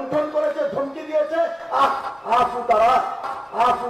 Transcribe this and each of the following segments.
লুণ্ঠন করেছে, ধমকি দিয়েছে। আহ তারা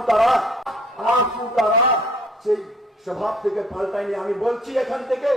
তারা সেই স্বভাব থেকে পাল্টায়নি। আমি বলছি এখান থেকে,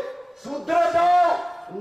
শুধরে যাও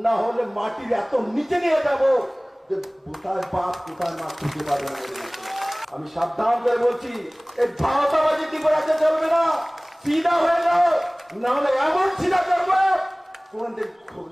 না হলে মাটির এত নিচে নিয়ে যাব যে কোথায় বাপ কোথায় মা খুঁজে পাবে না আমি সাবধান করে বলছি, এই ভারতাবাজি ত্রিপুরাতে চলবে না? সিধা হয়ে যাও, না হলে এমন সিধা কোনদিন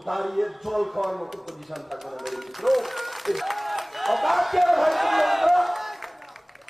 দাঁড়িয়ে জল খাওয়ার মতো পজিশন থাকবে না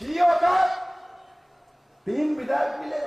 কি তিন বিধায়ক মিলে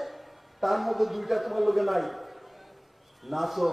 তার মধ্যে দুইটা তোমার লোকে নাই। নাচো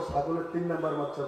তিন নাম্বার মতো।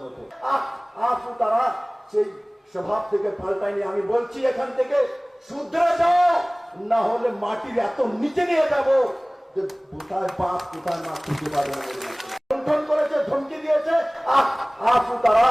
আসু তারা সেই স্বভাব থেকে পাল্টায়নি। আমি বলছি এখান থেকে, শুধরে যাও, না হলে মাটির এত নিচে নিয়ে যাব যে কোথায় বাপ, কোথায় খুঁজে পাবে করেছে, ধমকি দিয়েছে। আসু তারা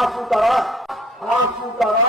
আসু তারা আসু তারা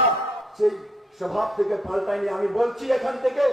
সেই স্বভাব থেকে পাল্টাইনি আমি বলছি এখান থেকে,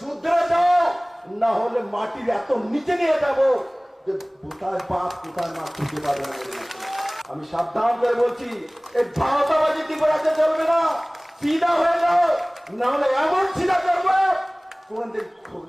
শুধরে যাও না হলে মাটির এত নিচে নিয়ে যাব যে কোথায় বাপ কোথায় মা খুঁজে পাবে না আমি সাবধান করে বলছি, এই চলবে না? সিধা হয়ে যাও, না হলে এমন সিধা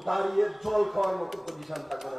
দাঁড়িয়ে জল খাওয়ার মতো পজিশন থাকবে না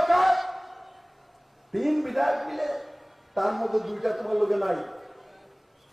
অকাত? তিন বিধায়ক মিলে তার মধ্যে দুইটা তোমার লোকে নাই।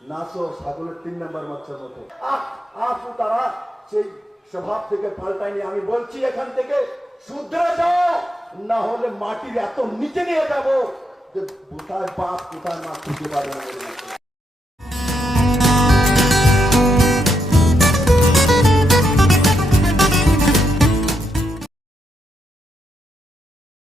নাচো, ছাগলের তিন নাম্বার বাচ্চার মতো। আহ আসু তারা সেই স্বভাব থেকে পাল্টায়নি। আমি বলছি এখান থেকে, শুধরে যাও, না হলে মাটির এত নিচে নিয়ে যাব যে কোথায় বাপ কোথায় মা খুঁজে পাবে না।